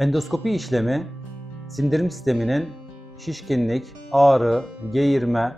Endoskopi işlemi sindirim sisteminin şişkinlik, ağrı, geğirme,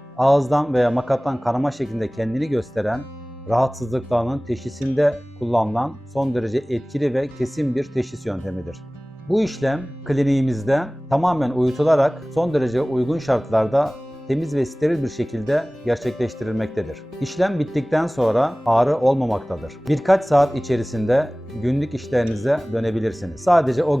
ağızdan veya makattan kanama şeklinde kendini gösteren rahatsızlıklarının teşhisinde kullanılan son derece etkili ve kesin bir teşhis yöntemidir. Bu işlem kliniğimizde tamamen uyutularak son derece uygun şartlarda temiz ve steril bir şekilde gerçekleştirilmektedir. İşlem bittikten sonra ağrı olmamaktadır. Birkaç saat içerisinde günlük işlerinize dönebilirsiniz. Sadece o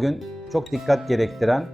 gün çok dikkat gerektiren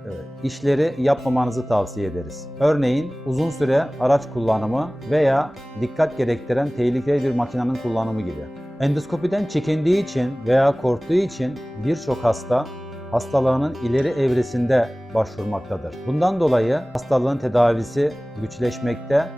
işleri yapmamanızı tavsiye ederiz. Örneğin uzun süre araç kullanımı veya dikkat gerektiren tehlikeli bir makinenin kullanımı gibi. Endoskopiden çekindiği için veya korktuğu için birçok hasta hastalarının ileri evresinde başvurmaktadır. Bundan dolayı hastalığın tedavisi güçleşmekte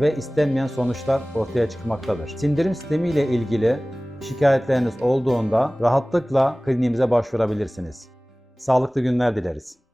ve istenmeyen sonuçlar ortaya çıkmaktadır. Sindirim sistemi ile ilgili şikayetleriniz olduğunda rahatlıkla kliniğimize başvurabilirsiniz. Sağlıklı günler dileriz.